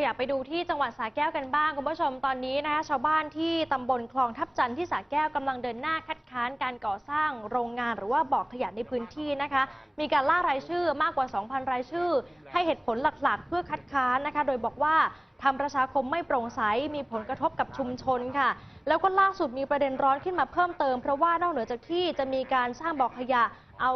ขยับไปดูที่จังหวัดสระแก้วกันบ้างคุณผู้ชมตอนนี้นะคะชาวบ้านที่ตำบลคลองทับจันทร์ที่สระแก้วกำลังเดินหน้าคัดค้านการก่อสร้างโรงงานหรือว่าบ่อขยะในพื้นที่นะคะ มีการล่ารายชื่อมากกว่า 2,000 รายชื่อ ให้เหตุผลหลักๆ เพื่อคัดค้านนะคะ โดยบอกว่า ทำประชาคมไม่โปร่งใสมีผลกระทบกับชุมชนค่ะ แล้วก็ล่าสุดมีประเด็นร้อนขึ้นมาเพิ่มเติม เพราะว่านอกเหนือจากที่จะมีการสร้างบ่อขยะเอา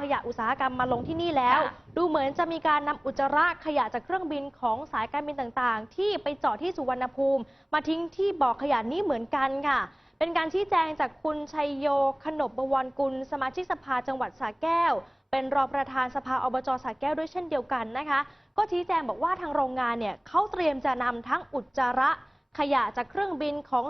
ขยะอุตสาหกรรมมาลงที่นี่แล้วค่ะดูเหมือนจะมีการนำอุจจาระขยะจากเครื่องบินของสายการบินต่างๆ ที่ไปจอดที่สุวรรณภูมิ มาทิ้งที่บ่อขยะนี้เหมือนกันค่ะ เป็นการชี้แจงจากคุณชัยโย ขนบบวรกุล สมาชิกสภาจังหวัดสระแก้ว เป็นรองประธานสภาอบจสระแก้วด้วยเช่นเดียวกันนะคะ ก็ชี้แจงบอกว่าทางโรงงานเนี่ยเขาเตรียมจะนำทั้งอุจจาระ ขยะจากเครื่องบินของ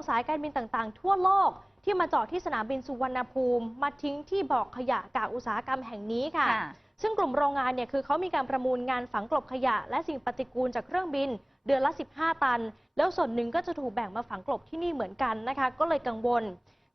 สายการบินต่างๆ ทั่วโลก ที่มาจอดที่สนามบินสุวรรณภูมิ มาทิ้งที่บ่อขยะกากอุตสาหกรรมแห่งนี้ค่ะค่ะ ซึ่งกลุ่มโรงงานเนี่ยคือเขามีการประมูลงานฝังกลบขยะ และสิ่งปฏิกูลจากเครื่องบิน เดือนละ 15 ตัน แล้วส่วนหนึ่งก็จะถูกแบ่งมาฝังกลบที่นี่เหมือนกันนะคะ ก็เลยกังวล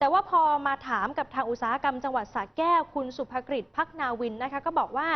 แต่ว่าพอมาถามกับทางอุตสาหกรรมจังหวัดสระแก้วคุณสุภกฤษพักนาวินนะคะก็บอกว่า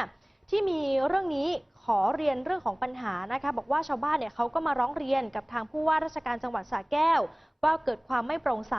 ที่มีเรื่องนี้ขอเรียนเรื่องของปัญหานะคะ บอกว่าชาวบ้านเนี่ยเขาก็มาร้องเรียนกับทางผู้ว่าราชการจังหวัดสระแก้ว ว่าเกิดความไม่โปร่งใส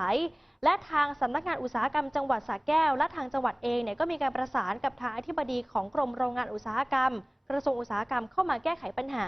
และทางสำนักงานอุตสาหกรรมจังหวัดสระแก้ว และทางจังหวัดเองเนี่ยก็มีการประสานกับทางอธิบดีของกรมโรงงานอุตสาหกรรม กระทรวงอุตสาหกรรมเข้ามาแก้ไขปัญหา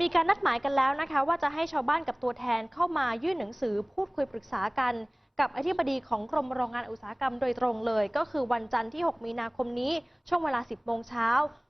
มีการนัดหมายกันแล้วนะคะ ว่าจะให้ชาวบ้านกับตัวแทนเข้ามายื่นหนังสือพูดคุยปรึกษากัน กับอธิบดีของกรมโรงงานอุตสาหกรรมโดยตรงเลย ก็คือวันจันทร์ที่ 6 มีนาคมนี้ ช่วงเวลา 10 โมงเช้า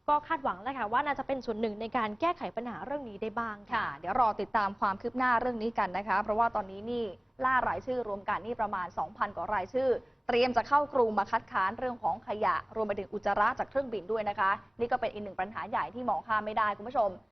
ก็คาดหวังแล้วค่ะว่าน่าจะเป็นส่วนหนึ่งในการแก้ไขปัญหาเรื่องนี้ได้บ้างค่ะ เดี๋ยวรอติดตามความคืบหน้าเรื่องนี้กันนะคะ เพราะว่าตอนนี้นี่ล่ารายชื่อรวมกันนี่ประมาณ 2,000 กว่ารายชื่อ เตรียมจะเข้ากรุงมาคัดค้านเรื่องของขยะ รวมไปถึงอุจจาระจากเครื่องบินด้วยนะคะ นี่ก็เป็นอีกหนึ่งปัญหาใหญ่ที่มองข้ามไม่ได้คุณผู้ชม